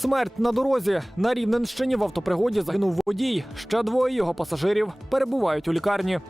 Смерть на дорозі на Рівненщині в автопригоді загинув водій. Ще двоє його пасажирів перебувають у лікарні.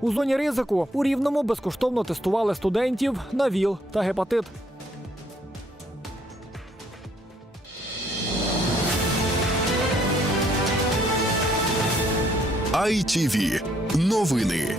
У зоні ризику у Рівному безкоштовно тестували студентів на ВІЛ та гепатит. ITV. Новини.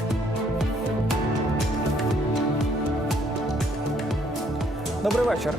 Добрий вечір.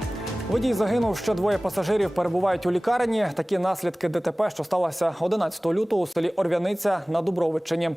Водій загинув, ще двоє пасажирів перебувають у лікарні. Такі наслідки ДТП, що сталося 11 лютого у селі Орвяниця на Дубровичині.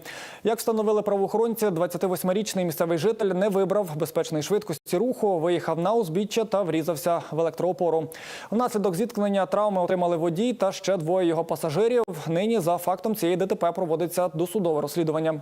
Як встановили правоохоронці, 28-річний місцевий житель не вибрав безпечної швидкості руху, виїхав на узбіччя та врізався в електроопору. Внаслідок зіткнення травми отримали водій та ще двоє його пасажирів. Нині за фактом цієї ДТП проводиться досудове розслідування.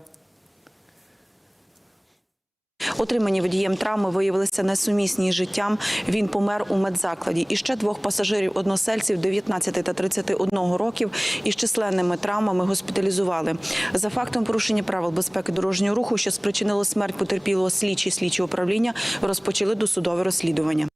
Отримані водієм травми виявилися несумісні з життям. Він помер у медзакладі. І ще двох пасажирів односельців 19 та 31 років із численними травмами госпіталізували. За фактом порушення правил безпеки дорожнього руху, що спричинило смерть потерпілого слідчі слідчі управління, розпочали досудове розслідування.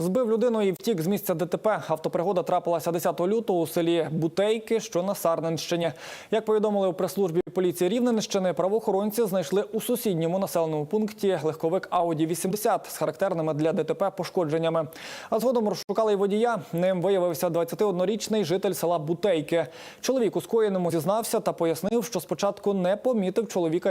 Збив людину і втік з місця ДТП. Автопригода трапилася 10 лютого у селі Бутейки, що на Сарненщині. Як повідомили у прес-службі поліції Рівненщини, правоохоронці знайшли у сусідньому населеному пункті легковик Ауді 80 з характерними для ДТП пошкодженнями. А згодом розшукали й водія. Ним виявився 21-річний житель села Бутейки. Чоловік у скоєному зізнався та пояснив, що спочатку не помітив чоловіка,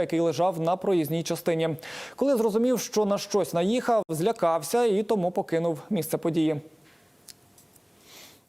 який лежав на проїзній частині. Коли зрозумів, що на щось наїхав, злякався і тому покинув місце події.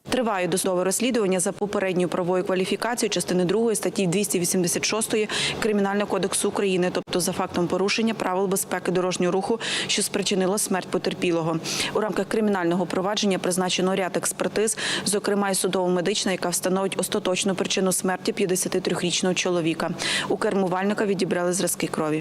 Триває досудове розслідування за попередньою правовою кваліфікацією частини 2 статті 286 Кримінального кодексу України, тобто за фактом порушення правил безпеки дорожнього руху, що спричинило смерть потерпілого. У рамках кримінального провадження призначено ряд експертиз, зокрема і судово-медична, яка встановить остаточну причину смерті 53-річного чоловіка. У кермувальника відібрали зразки крові.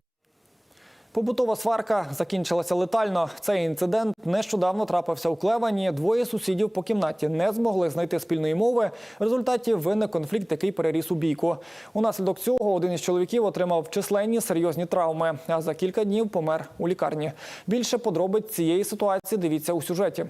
Побутова сварка закінчилася летально. Цей інцидент нещодавно трапився у Клевані. Двоє сусідів по кімнаті не змогли знайти спільної мови. В результаті виник конфлікт, який переріс у бійку. Унаслідок цього один із чоловіків отримав численні серйозні травми, а за кілька днів помер у лікарні. Більше подробиць цієї ситуації дивіться у сюжеті.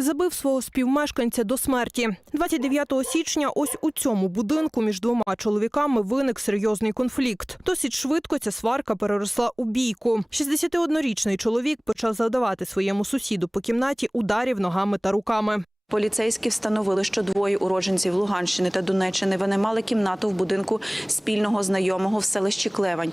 Забив свого співмешканця до смерті. 29 січня ось у цьому будинку між двома чоловіками виник серйозний конфлікт. Досить швидко ця сварка переросла у бійку. 61-річний чоловік почав завдавати своєму сусіду по кімнаті ударів ногами та руками. Поліцейські встановили, що двоє уродженців Луганщини та Донеччини винаймали кімнату в будинку спільного знайомого в селищі Клевань.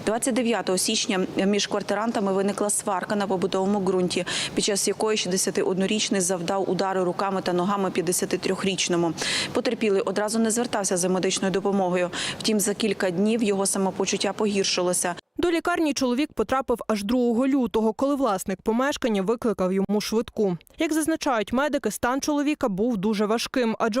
29 січня між квартирантами виникла сварка на побутовому ґрунті, під час якої 61-річний завдав удари руками та ногами 53-річному. Потерпілий одразу не звертався за медичною допомогою. Втім, за кілька днів його самопочуття погіршилося. До лікарні чоловік потрапив аж 2 лютого, коли власник помешкання викликав йому швидку. Як зазначають медики, стан чоловіка був дуже важким, адже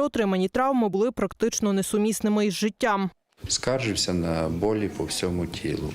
отримані травми були практично несумісними із життям. Скаржився на болі по всьому тілу.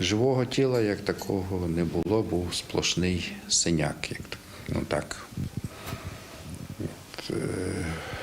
Живого тіла як такого не було, був сплошний синяк. Як, ну так. Е,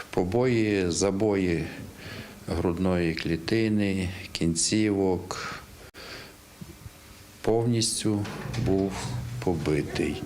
Побої, забої грудної клітини, кінцівок. Повністю був побитий.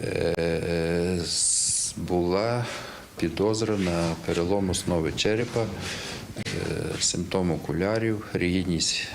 Е, Була підозра на перелом основи черепа, е, симптом окулярів, рігідність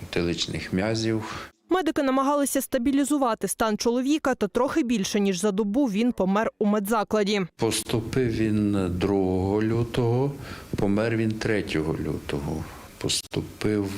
потиличних м'язів. Медики намагалися стабілізувати стан чоловіка, та трохи більше ніж за добу він помер у медзакладі. Поступив він 2 лютого, помер він 3 лютого. Поступив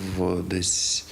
десь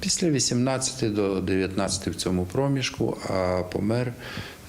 після 18 до 19 в цьому проміжку, а помер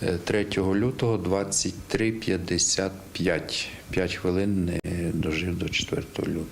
е, 3 лютого 23.55. 5 хвилин не дожив до 4 лютого.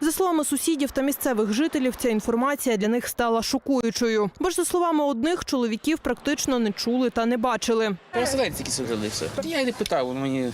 За словами сусідів та місцевих жителів, ця інформація для них стала шокуючою. Бо ж за словами одних, чоловіків практично не чули та не бачили. Переселенці жили все. Я й не питав, мені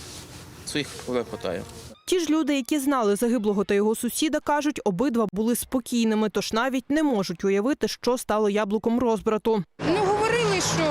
своїх колег питаю. Ті ж люди, які знали загиблого та його сусіда, кажуть, обидва були спокійними, тож навіть не можуть уявити, що стало яблуком розбрату. Ну, говорили, що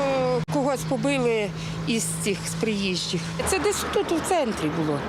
когось побили із цих з приїжджих. Це десь тут у центрі було.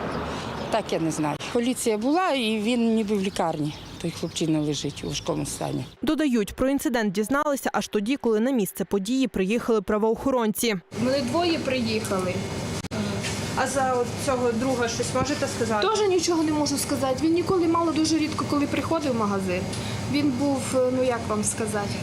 Так я не знаю. Поліція була і він ніби в лікарні той хлопчина лежить у важкому стані. Додають, про інцидент дізналися аж тоді, коли на місце події приїхали правоохоронці. Вони двоє приїхали. А за цього друга щось можете сказати? Теж нічого не можу сказати. Він ніколи мало дуже рідко, коли приходив в магазин. Він був, е, ну як вам сказати,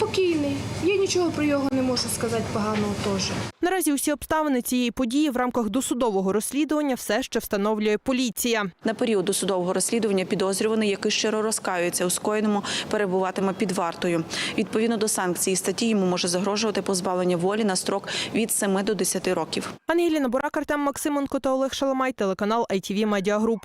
спокійний. Я нічого про його не можу сказати поганого теж. Наразі усі обставини цієї події в рамках досудового розслідування все ще встановлює поліція. На період досудового розслідування підозрюваний, який щиро розкаюється у скоєному, перебуватиме під вартою. Відповідно до санкції статті йому може загрожувати позбавлення волі на строк від 7 до 10 років. Ангеліна Бурак, Артем Максименко та Олег Шаламай, телеканал ITV Media Group.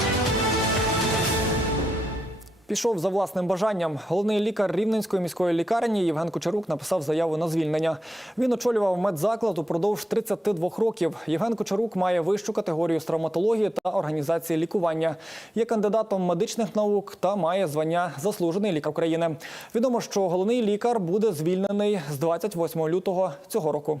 Пішов за власним бажанням. Головний лікар Рівненської міської лікарні Євген Кучерук написав заяву на звільнення. Він очолював медзаклад упродовж 32 років. Євген Кучерук має вищу категорію з травматології та організації лікування. Є кандидатом медичних наук та має звання заслужений лікар України. Відомо, що головний лікар буде звільнений з 28 лютого цього року.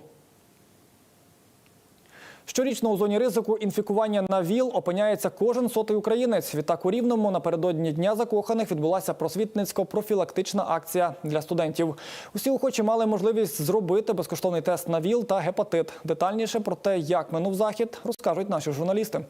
Щорічно у зоні ризику інфікування на ВІЛ опиняється кожен сотий українець. Відтак у Рівному напередодні Дня закоханих відбулася просвітницько-профілактична акція для студентів. Усі охочі мали можливість зробити безкоштовний тест на ВІЛ та гепатит. Детальніше про те, як минув захід, розкажуть наші журналісти.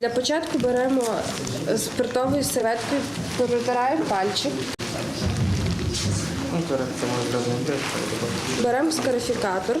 Для початку беремо спиртовою серветкою, перебираємо пальчик. Беремо скарифікатор.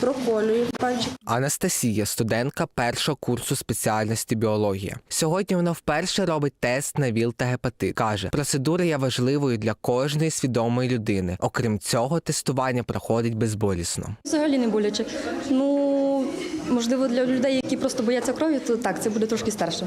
Проколюємо пальчик. Анастасія, студентка першого курсу спеціальності біологія. Сьогодні вона вперше робить тест на ВІЛ та гепатит. Каже, процедура є важливою для кожної свідомої людини. Окрім цього, тестування проходить безболісно. Взагалі не боляче. Ну, можливо, для людей, які просто бояться крові, то так, це буде трошки старше.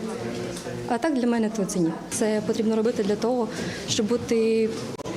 А так для мене то це ні. Це потрібно робити для того, щоб бути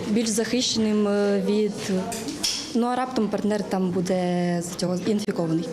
більш захищеним е, від. Ну а раптом партнер там буде з цього інфікований.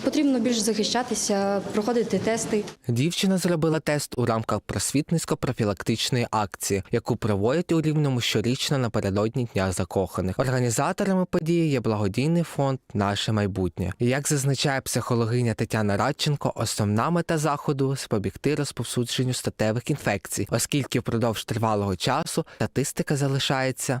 Потрібно більш захищатися, проходити тести. Дівчина зробила тест у рамках просвітницько-профілактичної акції, яку проводять у Рівному щорічно напередодні Дня закоханих. Організаторами події є благодійний фонд Наше майбутнє. І як зазначає психологиня Тетяна Радченко, основна мета заходу запобігти розповсюдженню статевих інфекцій, оскільки впродовж тривалого часу статистика залишається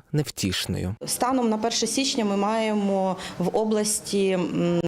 невтішною. Станом на 1 січня ми маємо в області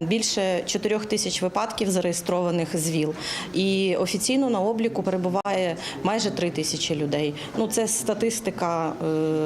більше 4 тисяч випадків зареєстрованих з ВІЛ. І офіційно на обліку перебуває майже 3 тисячі людей. Ну це статистика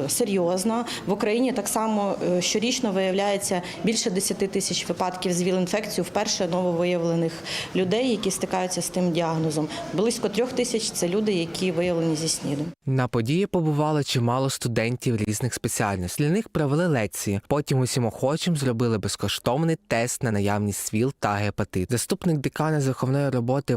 е, серйозна. В Україні так само е, щорічно виявляється більше 10 тисяч випадків з ВІЛ-інфекцією вперше нововиявлених людей, які стикаються з тим діагнозом. Близько 3 тисяч це люди, які виявлені зі СНІДом. На події побувало чимало студентів різних спеціальностей. Для них провели лекції. Потім усім охочим зробили безкоштовний тест на наявність ВІЛ та гепатит. Заступник декана з виховної роботи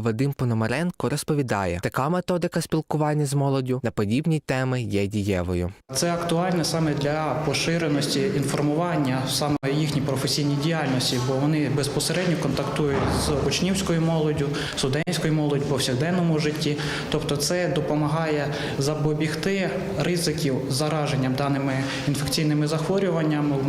Вадим Пономаренко розповідає, така методика спілкування з молоддю на подібні теми є дієвою. Це актуально саме для поширеності інформування саме їхній професійній діяльності, бо вони безпосередньо контактують з учнівською молоддю, студентською молоддю повсякденному житті. Тобто, це допомагає запобігти ризиків зараження даними інфекційними захворюваннями в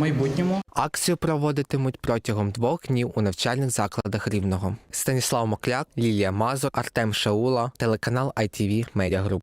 майбутньому. Акцію проводитимуть протягом двох днів у навчальних закладах Рівного. Станіслав Мокляк, Лілія Мазур, Артем Шаула, телеканал ITV Media Group.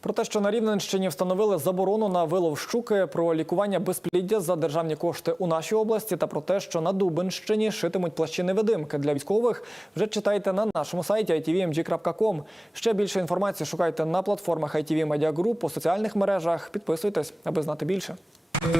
Про те, що на Рівненщині встановили заборону на вилов щуки, про лікування безпліддя за державні кошти у нашій області та про те, що на Дубинщині шитимуть плащі невидимки для військових, вже читайте на нашому сайті itvmg.com. Ще більше інформації шукайте на платформах ITV Media Group, у соціальних мережах. Підписуйтесь, аби знати більше. Thank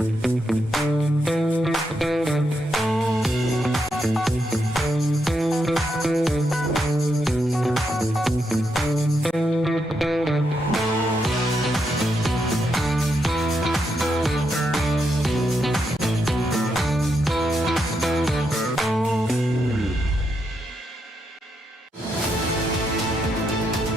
you.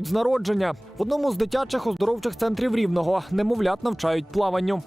Пірнають з народження. В одному з дитячих оздоровчих центрів Рівного немовлят навчають плаванню.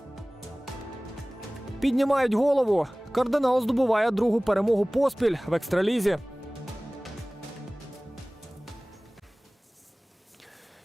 Піднімають голову. Кардинал здобуває другу перемогу поспіль в екстралізі.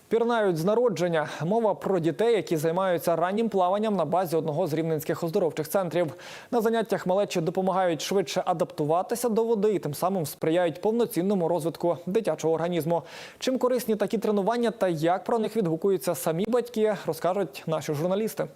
Пірнають з народження. Мова про дітей, які займаються раннім плаванням на базі одного з рівненських оздоровчих центрів. На заняттях малечі допомагають швидше адаптуватися до води і тим самим сприяють повноцінному розвитку дитячого організму. Чим корисні такі тренування та як про них відгукуються самі батьки, розкажуть наші журналісти.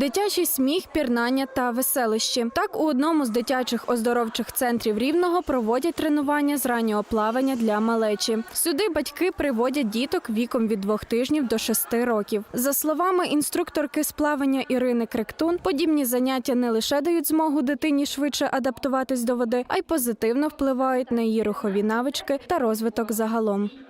Дитячий сміх, пірнання та веселищі. Так у одному з дитячих оздоровчих центрів рівного проводять тренування з раннього плавання для малечі. Сюди батьки приводять діток віком від двох тижнів до шести років. За словами інструкторки з плавання Ірини Кректун, подібні заняття не лише дають змогу дитині швидше адаптуватись до води, а й позитивно впливають на її рухові навички та розвиток загалом.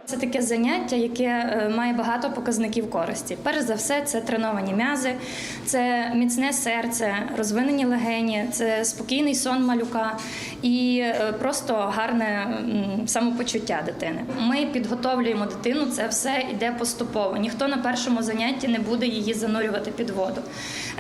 Це таке заняття, яке е, має багато показників користі. Перш за все, це треновані м'язи, це міцне серце, розвинені легені, це спокійний сон малюка і е, просто гарне самопочуття дитини. Ми підготовлюємо дитину, це все йде поступово. Ніхто на першому занятті не буде її занурювати під воду.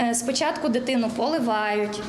Е, Спочатку дитину поливають.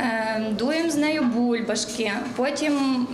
е, Дуємо з нею бульбашки, потім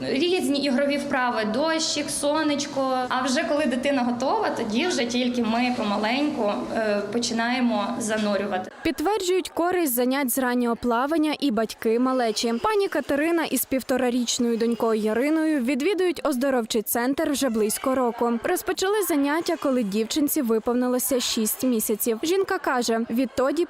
Різні ігрові вправи, дощик, сонечко. А вже коли дитина готова, тоді вже тільки ми помаленьку е, починаємо занурювати. Підтверджують користь занять з раннього плавання і батьки малечі. Пані Катерина із півторарічною донькою Яриною відвідують оздоровчий центр вже близько року. Розпочали заняття, коли дівчинці виповнилося 6 місяців. Жінка каже, відтоді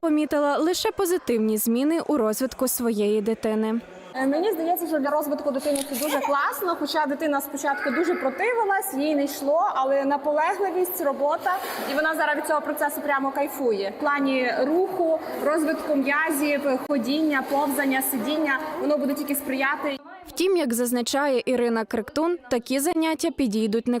помітила лише позитивні зміни у розвитку своєї дитини. Е, Мені здається, що для розвитку дитини це дуже класно. Хоча дитина спочатку дуже противилась, їй не йшло, але наполегливість, робота, і вона зараз від цього процесу прямо кайфує. В плані руху, розвитку м'язів, ходіння, повзання, сидіння воно буде тільки сприяти. Втім, як зазначає Ірина Криктун, такі заняття підійдуть не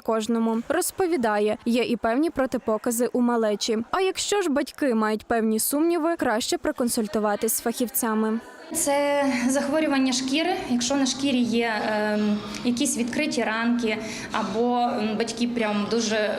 кожному. Розповідає, є і певні протипокази у малечі. А якщо ж батьки мають певні сумніви, краще проконсультуватись з фахівцями. Це захворювання шкіри. Якщо на шкірі є е, якісь відкриті ранки, або батьки прям дуже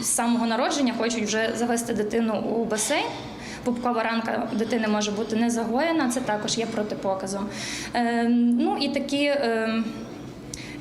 з самого народження хочуть вже завести дитину у басейн. Пупкова ранка дитини може бути не загоєна, це також є протипоказом. Е, ну і такі ем,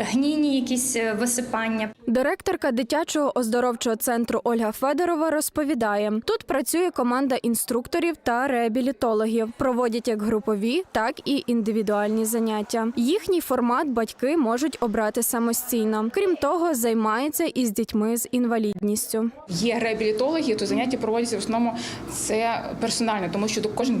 гнійні якісь е, висипання. Директорка дитячого оздоровчого центру Ольга Федорова розповідає: тут працює команда інструкторів та реабілітологів. Проводять як групові, так і індивідуальні заняття. Їхній формат батьки можуть обрати самостійно. Крім того, займаються із дітьми з інвалідністю. Є реабілітологи, то заняття проводяться в основному це персонально, тому що до кожної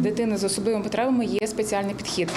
дитини з особливими потребами є спеціальний підхід.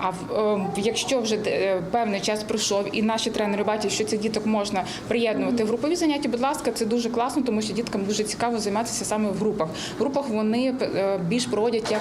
А в- е, якщо вже е, певний час пройшов і наші тренери бачать, що цих діток можна приєднувати в групові заняття, будь ласка, це дуже класно, тому що діткам дуже цікаво займатися саме в групах. В групах вони е, більш проводять як,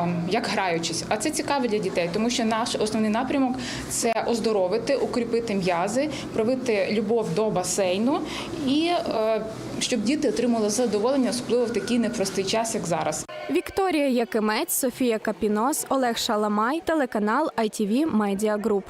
ем, як граючись. А це цікаво для дітей, тому що наш основний напрямок це оздоровити, укріпити м'язи, провити любов до басейну і щоб діти отримали задоволення, особливо в такий непростий час, як зараз. Вікторія Якимець, Софія Капінос, Олег Шаламай, телеканал ITV Media Group.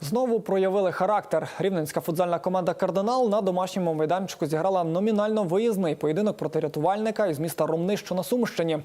Знову проявили характер. Рівненська футзальна команда Кардинал на домашньому майданчику зіграла номінально виїзний поєдинок проти рятувальника із міста Ромни, що на Сумщині.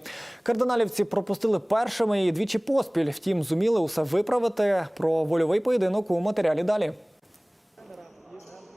Кардиналівці пропустили першими і двічі поспіль. Втім, зуміли усе виправити. Про вольовий поєдинок у матеріалі далі.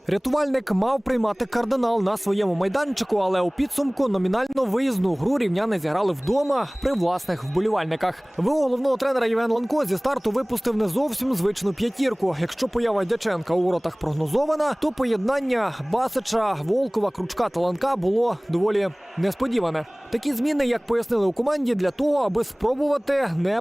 Рятувальник мав приймати кардинал на своєму майданчику, але у підсумку номінально виїзну гру рівняни зіграли вдома при власних вболівальниках. ВО головного тренера Євген Ланко зі старту випустив не зовсім звичну п'ятірку. Якщо поява Дяченка у воротах прогнозована, то поєднання Басича, Волкова, Кручка та Ланка було доволі несподіване. Такі зміни, як пояснили у команді, для того, аби спробувати не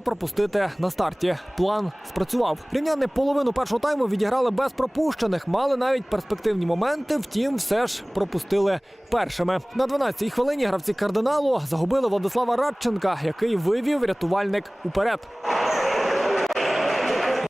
пропустити на старті. План спрацював. Рівняни половину першого тайму відіграли без пропущених, мали навіть перспективні моменти. Втім, все ж пропустили першими. На 12-й хвилині гравці кардиналу загубили Владислава Радченка, який вивів рятувальник уперед.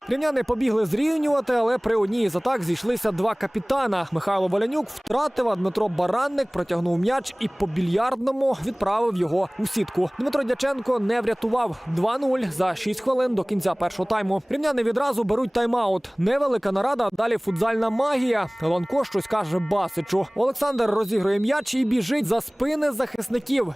Рівняни побігли зрівнювати, але при одній із атак зійшлися два капітана. Михайло Волянюк втратив, а Дмитро Баранник протягнув м'яч і по більярдному відправив його у сітку. Дмитро Дяченко не врятував 2-0 за 6 хвилин до кінця першого тайму. Рівняни відразу беруть тайм-аут. Невелика нарада, далі футзальна магія. Ланко щось каже Басичу. Олександр розігрує м'яч і біжить за спини захисників.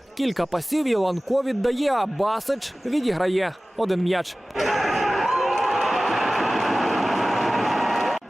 Кілька пасів і Ланко віддає, а Басич відіграє один м'яч.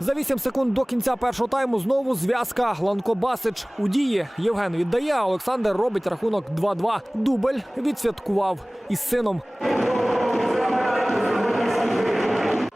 За 8 секунд до кінця першого тайму знову зв'язка Ланко Басич у дії. Євген віддає, а Олександр робить рахунок 2-2. Дубль відсвяткував із сином.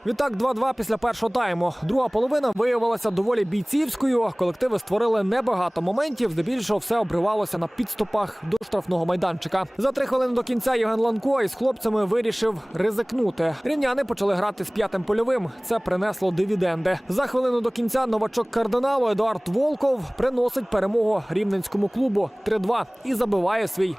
Відтак 2-2 після першого тайму. Друга половина виявилася доволі бійцівською. Колективи створили небагато моментів. Здебільшого все обривалося на підступах до штрафного майданчика. За три хвилини до кінця Євген Ланко із хлопцями вирішив ризикнути. Рівняни почали грати з п'ятим польовим. Це принесло дивіденди. За хвилину до кінця новачок кардиналу Едуард Волков приносить перемогу рівненському клубу 3-2 і забиває свій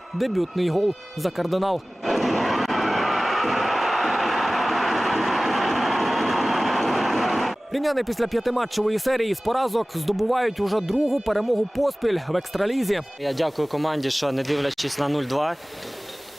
дебютний гол за кардинал. Рівняни після п'ятиматчевої серії з поразок здобувають уже другу перемогу поспіль в екстралізі. Я дякую команді, що не дивлячись на 0-2,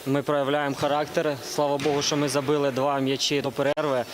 ми проявляємо характер. Слава Богу, що ми забили два м'ячі до перерви.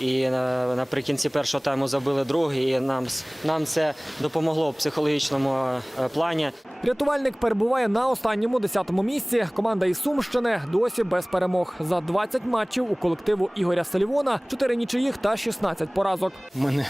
І е, наприкінці першого тайму забили другий. І нам, нам це допомогло в психологічному е, плані. Рятувальник перебуває на останньому 10-му місці. Команда із Сумщини досі без перемог. За 20 матчів у колективу Ігоря Салівона 4 нічиїх та 16 поразок. У мене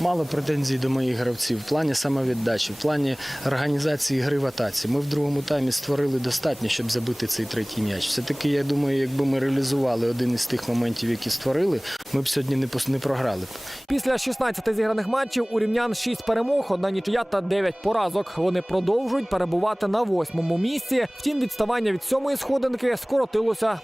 мало претензій до моїх гравців в плані самовіддачі, в плані організації гри в атаці. Ми в другому таймі створили достатньо, щоб забити цей третій м'яч. Все-таки, я думаю, якби ми реалізували один із тих моментів, які створили, ми б сьогодні не програли. Після 16 зіграних матчів у рівнян 6 перемог, одна нічия та 9 поразок. Вони продовжують перебувати на восьмому місці. Втім, відставання від сьомої сходинки скоротилося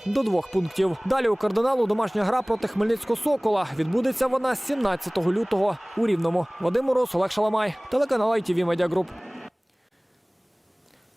до двох пунктів. Далі у кардиналу домашня гра проти Хмельницького Сокола. Відбудеться вона 17 лютого у Рівному. Вадим Мороз, Олег Шаламай, телеканал ITV Media Group.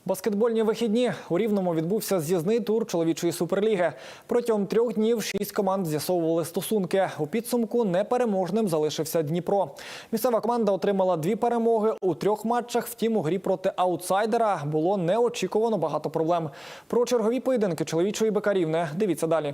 Баскетбольні вихідні у Рівному відбувся з'їзний тур чоловічої суперліги. Протягом трьох днів шість команд з'ясовували стосунки. У підсумку непереможним залишився Дніпро. Місцева команда отримала дві перемоги у трьох матчах. Втім, у грі проти аутсайдера було неочікувано багато проблем. Про чергові поєдинки чоловічої Бекарівни дивіться далі.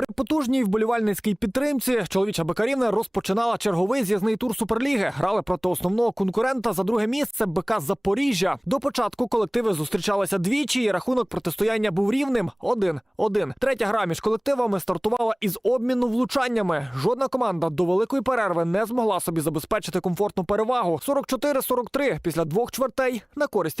При потужній вболівальницькій підтримці чоловіча Бекарівна розпочинала черговий з'їзний тур Суперліги. Грали проти основного конкурента за друге місце БК Запоріжжя. До початку колективи зустрічалися двічі, і рахунок протистояння був рівним 1-1. Третя гра між колективами стартувала із обміну влучаннями. Жодна команда до великої перерви не змогла собі забезпечити комфортну перевагу. 44-43 після двох чвертей на користь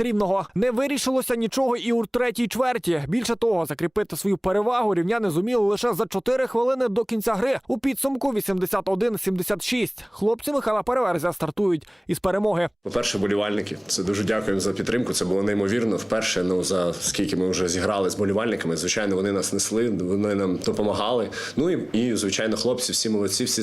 рівного. Не вирішилося нічого і у третій чверті. Більше того, закріпити свою перевагу рівняни зуміли лише за 4 хвилини до кінця гри. У підсумку 81-76. Хлопці Михайла Переверзя стартують із перемоги. По-перше, болівальники. Це дуже дякуємо за підтримку. Це було неймовірно. Вперше, ну за скільки ми вже зіграли з болівальниками. Звичайно, вони нас несли, вони нам допомагали. Ну і, і звичайно, хлопці, всі молодці, всі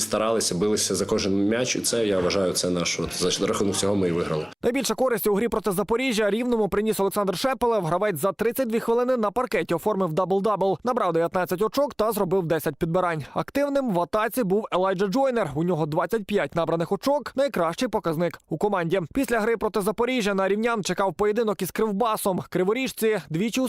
старалися, билися за кожен м'яч. І це я вважаю, це наш от за рахунок цього ми і виграли. Найбільше користі у грі проти Запоріжжя рівному приніс Олександр Шепелев. Гравець за 32 хвилини на паркеті оформив дабл-дабл. Набрав 19 очок та зробив 10 підбирань. Активним в атаці був Елайджа Джойнер. У нього 25 набраних очок. Найкращий показник у команді. Після гри проти Запоріжжя на рівнян чекав поєдинок із Кривбасом. Криворіжці двічі у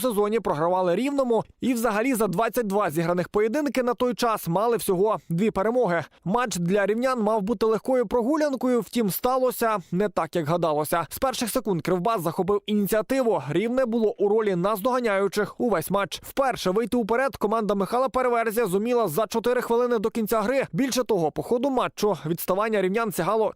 сезоні програвали рівному. І взагалі за 22 зіграних поєдинки на той час мали всього дві перемоги. Матч для рівнян мав бути легкою прогулянкою. Втім, сталося не так, як гадалося. З перших секунд Кривбас захопив ініціативу. Рівне було у ролі наздоганяючих увесь матч. Вперше вийти уперед команда Михайла Переверзя зуміла за 4 хвилини до кінця гри. Більше того, по ходу матчу відставання рівнян сягало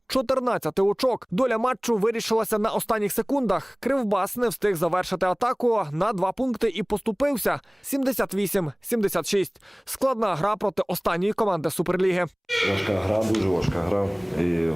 14 очок. Доля матчу вирішилася на останніх секундах. Кривбас не встиг завершити атаку на два пункти і поступився 78-76. Складна гра проти останньої команди Суперліги. Важка гра, дуже важка гра. І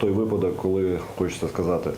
той випадок, коли хочеться сказати,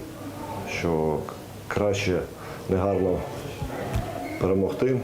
що краще негарно перемогти,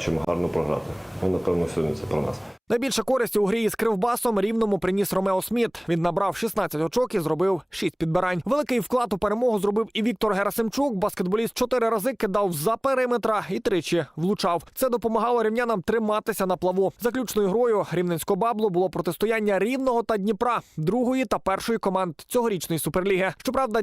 чим гарно програти. Ну, напевно, сьогодні це про нас. Найбільше користі у грі із кривбасом рівному приніс Ромео Сміт. Він набрав 16 очок і зробив 6 підбирань. Великий вклад у перемогу зробив і Віктор Герасимчук. Баскетболіст чотири рази кидав за периметра і тричі влучав. Це допомагало рівнянам триматися на плаву. Заключною грою рівненського баблу було протистояння рівного та Дніпра, другої та першої команд цьогорічної суперліги. Щоправда,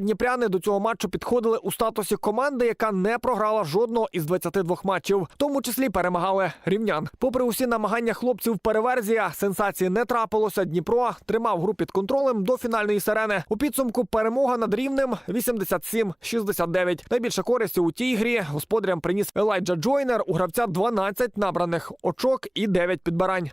дніпряни до цього матчу підходили у статусі команди, яка не програла жодного із 22 матчів, в тому числі перемагали рівнян. Попри усі намагання хлопців переверзія, сенсації не трапилося. Дніпро тримав гру під контролем до фінальної сирени. У підсумку перемога над рівнем 87-69. Найбільше користі у тій грі господарям приніс Елайджа Джойнер. У гравця 12 набраних очок і 9 підбирань.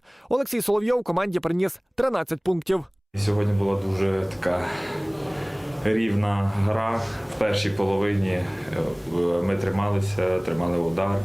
Олексій Соловйов команді приніс 13 пунктів. Сьогодні була дуже така рівна гра. В першій половині е, ми трималися, тримали удар.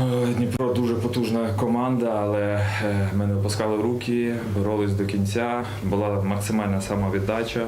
Е, Дніпро дуже потужна команда, але е, ми не опускали руки, боролись до кінця. Була максимальна самовіддача.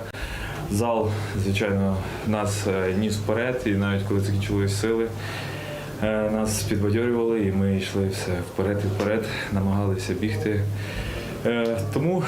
Зал, звичайно, нас е, ніс вперед, і навіть коли закінчились сили, нас підбадьорювали, і ми йшли все вперед і вперед, намагалися бігти. Тому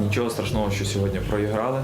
Нічого страшного, що сьогодні проіграли.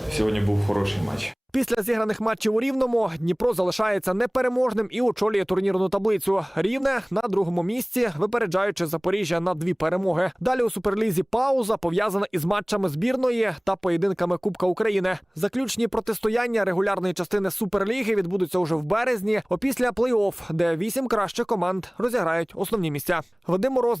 Сьогодні був хороший матч. Після зіграних матчів у Рівному Дніпро залишається непереможним і очолює турнірну таблицю. Рівне на другому місці, випереджаючи Запоріжжя на дві перемоги. Далі у суперлізі пауза пов'язана із матчами збірної та поєдинками Кубка України. Заключні протистояння регулярної частини суперліги відбудуться уже в березні. Опісля плей-офф, де вісім кращих команд розіграють основні місця. Вадим Мороз,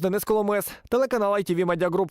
Денис Коломис, телеканал ITV Media Group.